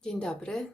Dzień dobry.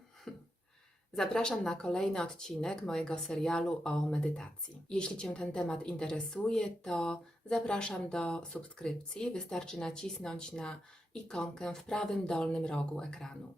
Zapraszam na kolejny odcinek mojego serialu o medytacji. Jeśli Cię ten temat interesuje, to zapraszam do subskrypcji. Wystarczy nacisnąć na ikonkę w prawym dolnym rogu ekranu.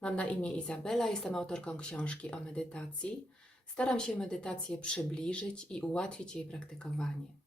Mam na imię Izabela, jestem autorką książki o medytacji. Staram się medytację przybliżyć i ułatwić jej praktykowanie.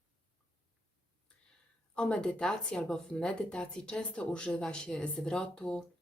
O medytacji albo w medytacji często używa się zwrotu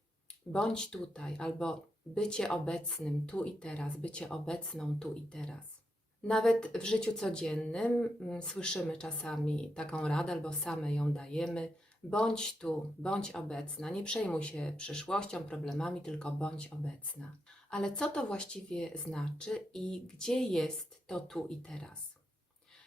bądź tutaj albo bycie obecnym tu i teraz, bycie obecną tu i teraz. Nawet w życiu codziennym mm, słyszymy czasami taką radę albo same ją dajemy. Bądź tu, bądź obecna, nie przejmuj się przyszłością, problemami, tylko bądź obecna. Ale co to właściwie znaczy i gdzie jest to tu i teraz?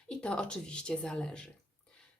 I to oczywiście zależy.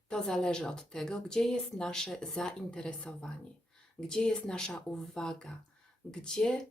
To zależy od tego, gdzie jest nasze zainteresowanie, gdzie jest nasza uwaga, gdzie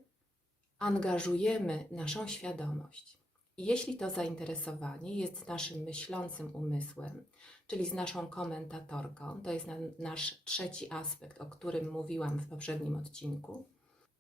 angażujemy naszą świadomość. I jeśli to zainteresowanie jest naszym myślącym umysłem, czyli z naszą komentatorką, to jest na, nasz trzeci aspekt, o którym mówiłam w poprzednim odcinku,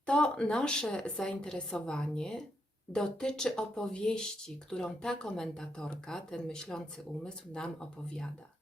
to nasze zainteresowanie dotyczy opowieści, którą ta komentatorka, ten myślący umysł nam opowiada,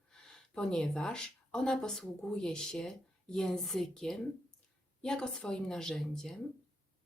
ponieważ ona posługuje się językiem jako swoim narzędziem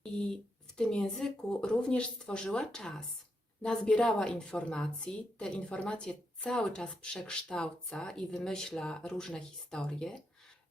i w tym języku również stworzyła czas. Nazbierała informacji, te informacje cały czas przekształca i wymyśla różne historie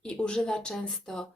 i używa często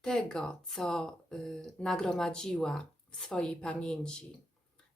tego, co y, nagromadziła w swojej pamięci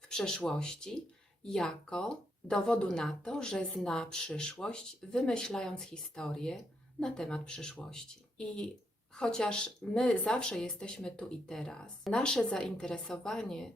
w przeszłości, jako dowodu na to, że zna przyszłość, wymyślając historie na temat przyszłości. I chociaż my zawsze jesteśmy tu i teraz, nasze zainteresowanie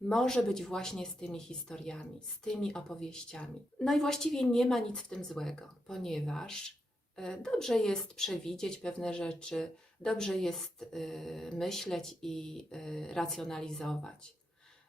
może być właśnie z tymi historiami, z tymi opowieściami. No i właściwie nie ma nic w tym złego, ponieważ e, dobrze jest przewidzieć pewne rzeczy, dobrze jest e, myśleć i e, racjonalizować.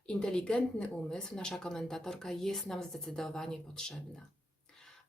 Inteligentny umysł, nasza komentatorka jest nam zdecydowanie potrzebna.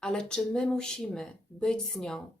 Ale czy my musimy być z nią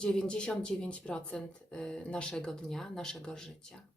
99% naszego dnia, naszego życia?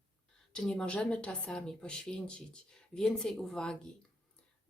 Czy nie możemy czasami poświęcić więcej uwagi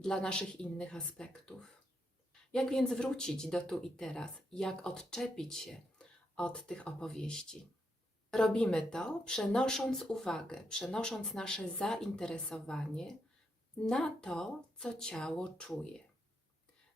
dla naszych innych aspektów? Jak więc wrócić do tu i teraz? Jak odczepić się od tych opowieści? Robimy to przenosząc uwagę, przenosząc nasze zainteresowanie na to, co ciało czuje,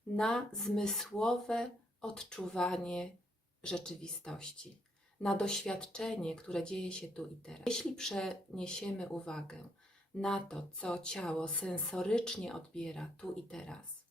na zmysłowe odczuwanie rzeczywistości, na doświadczenie, które dzieje się tu i teraz. Jeśli przeniesiemy uwagę na to, co ciało sensorycznie odbiera tu i teraz,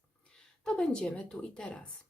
to będziemy tu i teraz.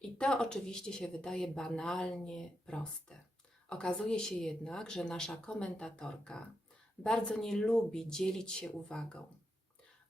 I to oczywiście się wydaje banalnie proste. Okazuje się jednak, że nasza komentatorka bardzo nie lubi dzielić się uwagą.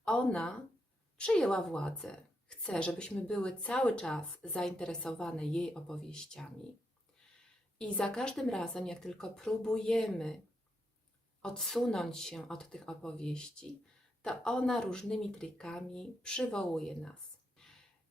Ona przyjęła władzę, chce, żebyśmy były cały czas zainteresowane jej opowieściami. I za każdym razem, jak tylko próbujemy odsunąć się od tych opowieści, to ona różnymi trikami przywołuje nas.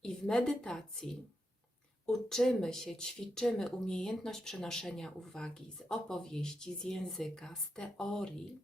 I w medytacji uczymy się, ćwiczymy umiejętność przenoszenia uwagi z opowieści, z języka, z teorii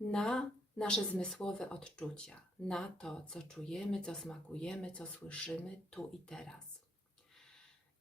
na nasze zmysłowe odczucia, na to, co czujemy, co smakujemy, co słyszymy tu i teraz.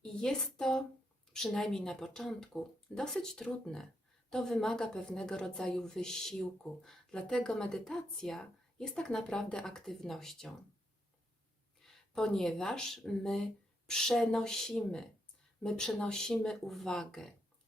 I jest to, przynajmniej na początku, dosyć trudne. To wymaga pewnego rodzaju wysiłku, dlatego medytacja jest tak naprawdę aktywnością, ponieważ my przenosimy, my przenosimy uwagę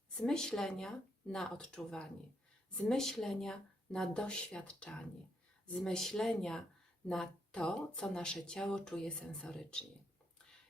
z myślenia na odczuwanie, z myślenia na doświadczanie, z myślenia na to, co nasze ciało czuje sensorycznie.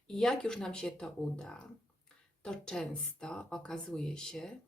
I jak już nam się to uda, to często okazuje się,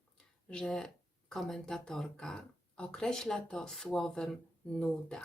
że komentatorka określa to słowem nuda.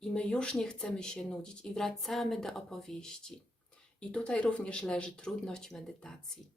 I my już nie chcemy się nudzić i wracamy do opowieści. I tutaj również leży trudność medytacji,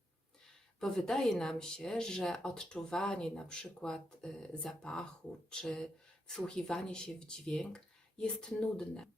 bo wydaje nam się, że odczuwanie na przykład y, zapachu czy wsłuchiwanie się w dźwięk jest nudne.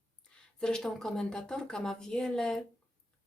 Zresztą komentatorka ma wiele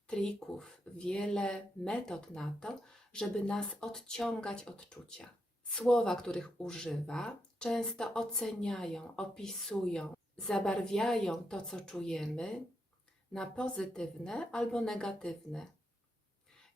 trików, wiele metod na to, żeby nas odciągać od czucia. Słowa, których używa, często oceniają, opisują, zabarwiają to, co czujemy, na pozytywne albo negatywne.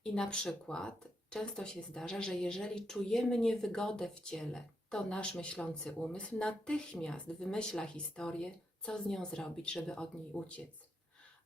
I na przykład często się zdarza, że jeżeli czujemy niewygodę w ciele, to nasz myślący umysł natychmiast wymyśla historię, co z nią zrobić, żeby od niej uciec.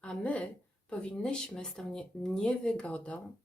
A my powinnyśmy z tą nie- niewygodą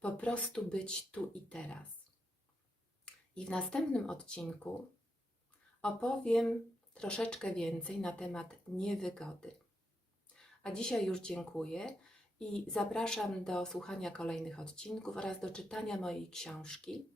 po prostu być tu i teraz. I w następnym odcinku opowiem troszeczkę więcej na temat niewygody. A dzisiaj już dziękuję i zapraszam do słuchania kolejnych odcinków oraz do czytania mojej książki.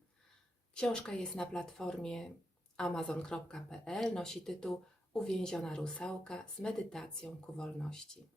Książka jest na platformie amazon.pl, nosi tytuł Uwięziona rusałka z medytacją ku wolności.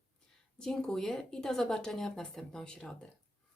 Dziękuję i do zobaczenia w następną środę.